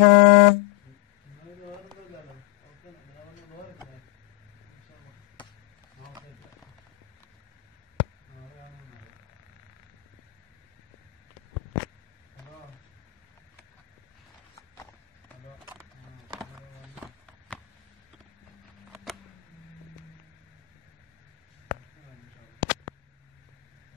嗯。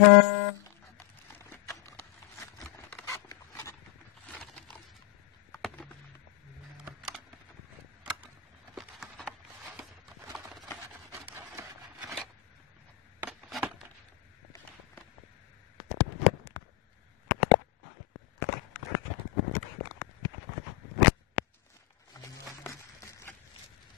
ആ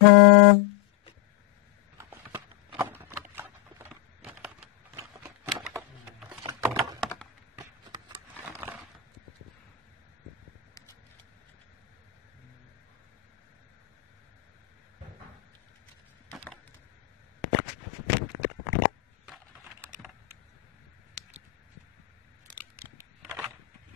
嗯。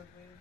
Goodwin.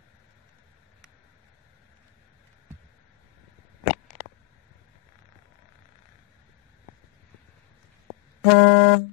Uh...